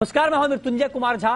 नमस्कार, मैं हूँ मृत्युंजय कुमार झा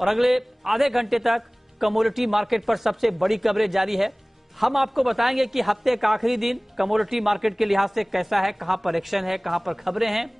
और अगले आधे घंटे तक कमोडिटी मार्केट पर सबसे बड़ी कवरेज जारी है। हम आपको बताएँगे कि हफ़्ते का आखिरी दिन कमोडिटी मार्केट के लिहाज से कैसा है, कहाँ पर एक्शन है, कहाँ पर खबरें हैं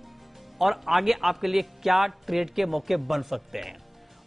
और आगे आपके लिए क्या ट्रेड के मौके बन सकते हैं।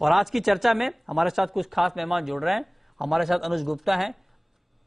और आज की चर्चा में हमारे साथ कुछ खास मेहमान जुड़ रहे हैं। हमारे साथ अनुज गुप्ता हैं,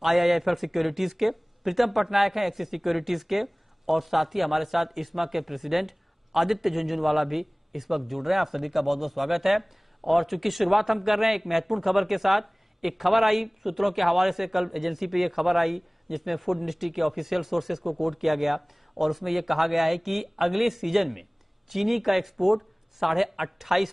आईआईएफएल सिक्योरिटीज के, प्रीतम पटनायक है, एक्सिस सिक्योरिटीज के और साथ ही हमारे साथ इसमा के प्रेसिडेंट आदित्य झुंझुनवाला भी इस वक्त जुड़ रहे हैं। आप सभी का बहुत बहुत स्वागत है। और चूँकि शुरुआत हम कर रहे हैं एक महत्वपूर्ण खबर के साथ, एक खबर आई सूत्रों के हवाले से, कल एजेंसी पे ये खबर आई जिसमें फ़ूड इंडस्ट्री के ऑफिशियल सोर्सेज को कोट किया गया और उसमें यह कहा गया है कि अगले सीज़न में चीनी का एक्सपोर्ट साढ़े अट्ठाईस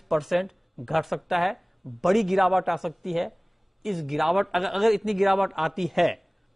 परसेंट घट सकता है, बड़ी गिरावट आ सकती है। इस गिरावट, अगर अगर इतनी गिरावट आती है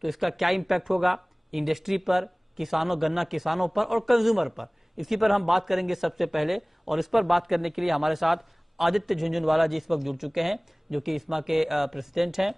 तो इसका क्या इंपैक्ट होगा? इंडस्ट्री पर, किसानों, गन्ना किसानों पर और कंज्यूमर पर। इसी पर हम बात करेंगे सबसे पहले, और इस पर बात करने के लिए हमारे साथ आदित्य झुंझुनवाला जी इस वक्त जुड़ चुके हैं, जो कि इसमा के प्रेसिडेंट हैं।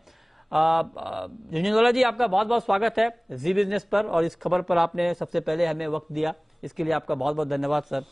झुंझुनवाला जी, आपका बहुत बहुत स्वागत है जी बिज़नेस पर, और इस खबर पर आपने सबसे पहले हमें वक्त दिया। इसके लिए आपका बहुत बहुत धन्यवाद सर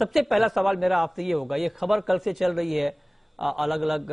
सबसे पहला सवाल मेरा आपसे ये होगा, ये खबर कल से चल रही है अलग अलग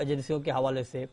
एजेंसियों के हवाले से।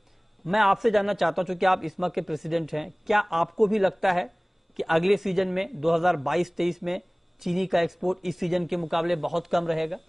मैं आपसे जानना चाहता हूँ क्योंकि आप इसमा के प्रेसिडेंट हैं, क्या आपको भी लगता है कि अगले सीज़न में 2022-23 में चीनी का एक्सपोर्ट इस सीज़न के मुकाबले बहुत कम रहेगा?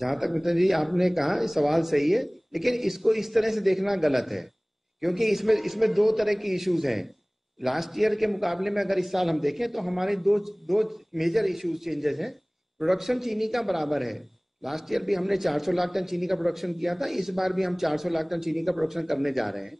जहाँ तक मित्र जी आपने कहा सवाल सही है, लेकिन इसको इस तरह से देखना गलत है, क्योंकि इसमें इसमें दो तरह की इश्यूज़ हैं। लास्ट ईयर के मुकाबले में अगर इस साल हम देखें तो हमारे दो दो मेजर इश्यूज़ चेंजेस हैं। प्रोडक्शन चीनी का बराबर है। लास्ट ईयर भी हमने 400 लाख टन चीनी का प्रोडक्शन किया था, इस बार भी हम 400 लाख टन चीनी का प्रोडक्शन करने जा रहे हैं।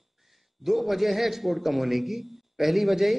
दो वजह है एक्सपोर्ट कम होने की। पहली वजह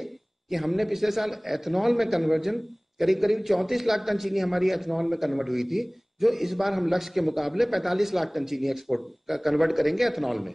कि हमने पिछले साल एथनॉल में कन्वर्जन करीब करीब 34 लाख टन चीनी हमारी एथनॉल में कन्वर्ट हुई थी, जो इस बार हम लक्ष्य के मुकाबले 45 लाख टन चीनी एक्सपोर्ट कन्वर्ट करेंगे एथनॉल में।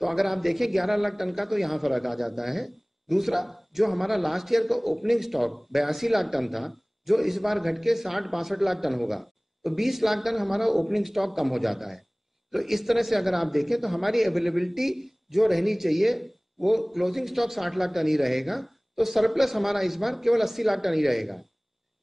तो अगर आप देखें 11 लाख टन का तो यहाँ फ़र्क आ जाता है। दूसरा, जो हमारा लास्ट ईयर का ओपनिंग स्टॉक बयासी लाख टन था, जो इस बार घट के साठ बासठ लाख टन होगा तो 20 लाख टन हमारा ओपनिंग स्टॉक कम हो जाता है। तो इस तरह से अगर आप देखें तो हमारी अवेलेबिलिटी जो रहनी चाहिए वो क्लोजिंग स्टॉक साठ लाख टन ही रहेगा तो सरप्लस हमारा इस बार केवल अस्सी लाख टन ही रहेगा।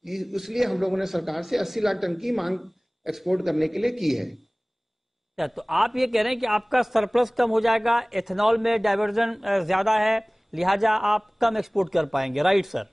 इसलिए हम लोगों ने सरकार से अस्सी लाख टन की मांग एक्सपोर्ट करने के लिए की है। अच्छा, तो आप ये कह रहे हैं कि आपका सरप्लस कम हो जाएगा एथेनॉल में डाइवर्जन ज़्यादा है लिहाजा आप कम एक्सपोर्ट कर पाएँगे राइट सर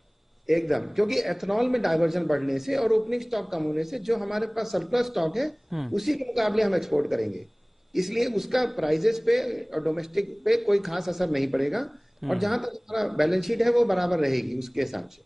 एकदम क्योंकि एथेनॉल में डाइवर्जन बढ़ने से और ओपनिंग स्टॉक कम होने से जो हमारे पास सरप्लस स्टॉक है हम्म। उसी के मुकाबले हम एक्सपोर्ट करेंगे। इसलिए उसका प्राइजेस पे और डोमेस्टिक पे कोई खास असर नहीं पड़ेगा और हम्म। जहाँ तक हमारा बैलेंस शीट है वो बराबर रहेगी उसके हिसाब से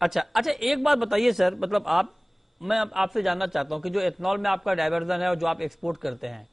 अच्छा अच्छा एक बात बताइए सर मतलब आप मैं आपसे जानना चाहता हूँ कि जो एथनॉल में आपका डाइवर्जन है और जो आप एक्सपोर्ट करते हैं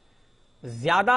ज़्यादा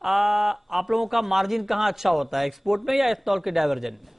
आप लोगों का मार्जिन कहाँ अच्छा होता है एक्सपोर्ट में या एथनॉल के डाइवर्जन में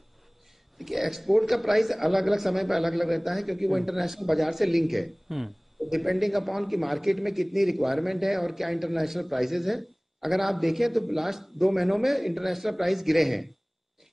देखिए एक्सपोर्ट का प्राइस अलग अलग समय पर अलग अलग रहता है क्योंकि वो इंटरनेशनल हम्म। बाज़ार से लिंक है हम्म। डिपेंडिंग अपॉन की मार्केट में कितनी रिक्वायरमेंट है और क्या इंटरनेशनल प्राइसेस है। अगर आप देखें तो लास्ट दो महीनों में इंटरनेशनल प्राइस गिरे हैं।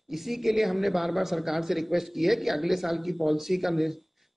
इसी के लिए हमने बार बार सरकार से रिक्वेस्ट की है कि अगले साल की पॉलिसी का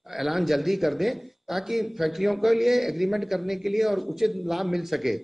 ऐलान जल्दी कर दें ताकि फैक्ट्रियों के लिए एग्रीमेंट करने के लिए और उचित लाभ मिल सके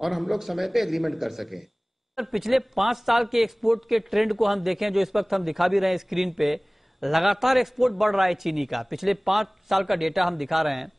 और हम लोग समय पे एग्रीमेंट कर सके। सर, पिछले पाँच साल के एक्सपोर्ट के ट्रेंड को हम देखें, जो इस वक्त हम दिखा भी रहे हैं स्क्रीन पे, लगातार एक्सपोर्ट बढ़ रहा है चीनी का। पिछले पाँच साल का डेटा हम दिखा रहे हैं।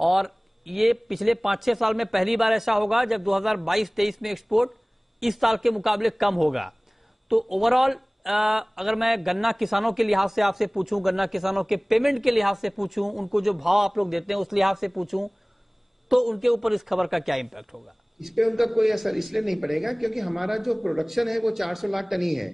और ये पिछले पाँच छह साल में पहली बार ऐसा होगा जब 2022-23 में एक्सपोर्ट इस साल के मुकाबले कम होगा। तो ओवरऑल अगर मैं गन्ना किसानों के लिहाज से आपसे पूछूँ, गन्ना किसानों के पेमेंट के लिहाज से पूछूँ, उनको जो भाव आप लोग देते हैं उस लिहाज से पूछूँ तो उनके ऊपर इस खबर का क्या इम्पैक्ट होगा? इस पे उनका कोई असर इसलिए नहीं पड़ेगा क्योंकि हमारा जो प्रोडक्शन है वो 400 लाख टन ही है।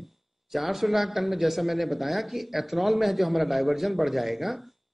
400 लाख टन में जैसा मैंने बताया कि एथनॉल में जो हमारा डाइवर्जन बढ़ जाएगा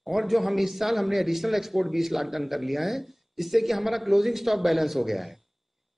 और जो हम इस साल हमने एडिशनल एक्सपोर्ट 20 लाख टन कर लिया है, इससे कि हमारा क्लोजिंग स्टॉक बैलेंस हो गया है।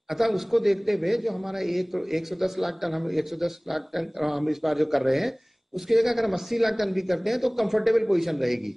अतः उसको देखते हुए जो हमारा एक एक सौ दस लाख टन, हम एक सौ दस लाख टन हम इस बार जो कर रहे हैं, उसकी जगह अगर हम अस्सी लाख टन भी करते हैं तो कंफर्टेबल पोजिशन रहेगी।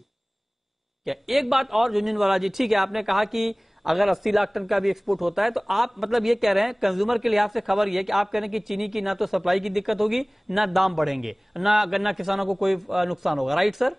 क्या एक बात और, जुनिन वाला जी ठीक है, आपने कहा कि अगर 80 लाख टन का भी एक्सपोर्ट होता है तो आप मतलब ये कह रहे हैं कंज्यूमर के लिहाज से खबर ये कि आप कह रहे हैं कि चीनी की ना तो सप्लाई की दिक्कत होगी, ना दाम बढ़ेंगे, ना गन्ना किसानों को कोई नुकसान होगा। राइट सर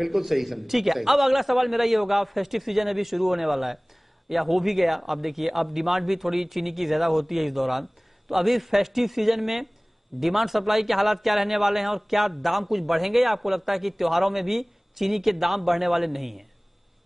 बिल्कुल सही समझ ठीक है अब अगला सवाल मेरा ये होगा फेस्टिव सीज़न अभी शुरू होने वाला है या हो भी गया अब देखिए अब डिमांड भी थोड़ी चीनी की ज़्यादा होती है इस दौरान। तो अभी फेस्टिव सीज़न में डिमांड सप्लाई के हालात क्या रहने वाले हैं और क्या दाम कुछ बढ़ेंगे या आपको लगता है कि त्योहारों में भी चीनी के दाम बढ़ने वाले नहीं है?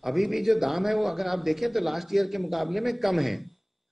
अभी भी जो दाम है वो अगर आप देखें तो लास्ट ईयर के मुकाबले में कम है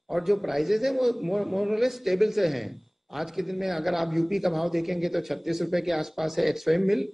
और जो प्राइजेस है वो मोरलेस स्टेबल से हैं। आज के दिन में अगर आप यूपी का भाव देखेंगे तो छत्तीस रुपए के आसपास है एचएम मिल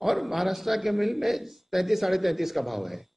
और महाराष्ट्र के मिल में तैतीस साढ़े तैतीस का भाव है।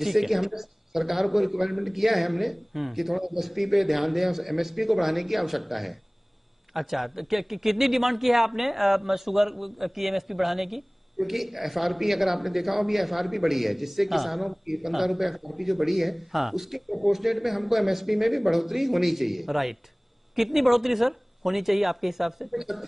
जिससे कि हमने सरकार को रिक्वायरमेंट किया है हमने हम्म। कि थोड़ा एमएसपी पे ध्यान दें एमएसपी को बढ़ाने की आवश्यकता है। अच्छा तो कि, कि, कितनी डिमांड की है आपने अ, शुगर की एमएसपी बढ़ाने की? क्योंकि एफआरपी अगर आपने देखा हो अभी एफआरपी बढ़ी है जिससे हाँ। किसानों की पंद्रह हाँ, रुपए एफआरपी जो बढ़ी है हाँ। उसके प्रोपोर्शनेट में हमको एमएसपी में भी बढ़ोतरी होनी चाहिए। राइट कितनी बढ़ोतरी सर? होनी चाहिए आपके हिसाब से?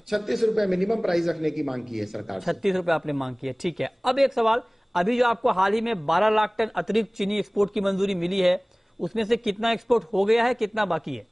छत्तीस रुपए मिनिमम प्राइस रखने की मांग की है सरकार छत्तीस रुपए आपने मांग की है ठीक है। अब एक सवाल अभी जो आपको हाल ही में 12 लाख टन अतिरिक्त चीनी एक्सपोर्ट की मंजूरी मिली है उसमें से कितना एक्सपोर्ट हो गया है कितना बाकी है?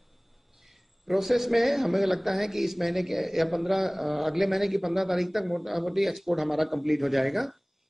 प्रोसेस में हमें लगता है कि इस महीने के या पंद्रह अगले महीने की पंद्रह तारीख तक मोटा मोटी एक्सपोर्ट हमारा कंप्लीट हो जाएगा।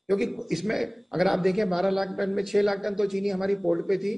क्योंकि इसमें अगर आप देखें बारह लाख टन में छह लाख टन तो चीनी हमारी पोर्ट पे थी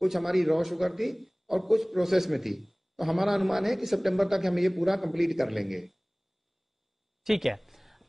कुछ हमारी रॉ शुगर थी और कुछ प्रोसेस में थी। तो हमारा अनुमान है कि सितंबर तक हम ये पूरा कंप्लीट कर लेंगे। ठीक है।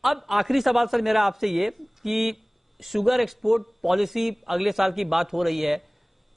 अब आखिरी सवाल सर मेरा आपसे ये कि शुगर एक्सपोर्ट पॉलिसी अगले साल की बात हो रही है।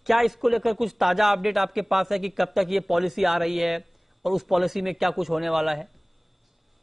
क्या इसको लेकर कुछ ताज़ा अपडेट आपके पास है कि कब तक ये पॉलिसी आ रही है और उस पॉलिसी में क्या कुछ होने वाला है?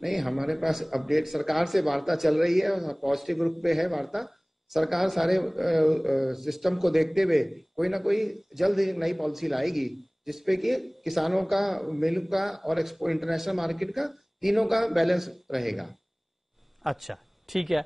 नहीं हमारे पास अपडेट सरकार से वार्ता चल रही है पॉजिटिव रूप पे है वार्ता। सरकार सारे सिस्टम को देखते हुए कोई ना कोई जल्द नई पॉलिसी लाएगी। जिसपे कि किसानों का मिल्क का और एक्सपोर्ट इंटरनेशनल मार्केट का तीनों का बैलेंस रहेगा। अच्छा ठीक है।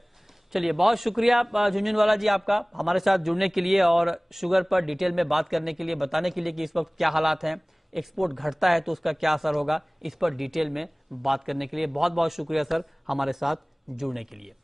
चलिए, बहुत शुक्रिया झुंझुनवाला जी आपका हमारे साथ जुड़ने के लिए और शुगर पर डिटेल में बात करने के लिए, बताने के लिए कि इस वक्त क्या हालात हैं एक्सपोर्ट घटता है तो उसका क्या असर होगा, इस पर डिटेल में बात करने के लिए बहुत बहुत शुक्रिया, सर, हमारे साथ जुड़ने के लिए।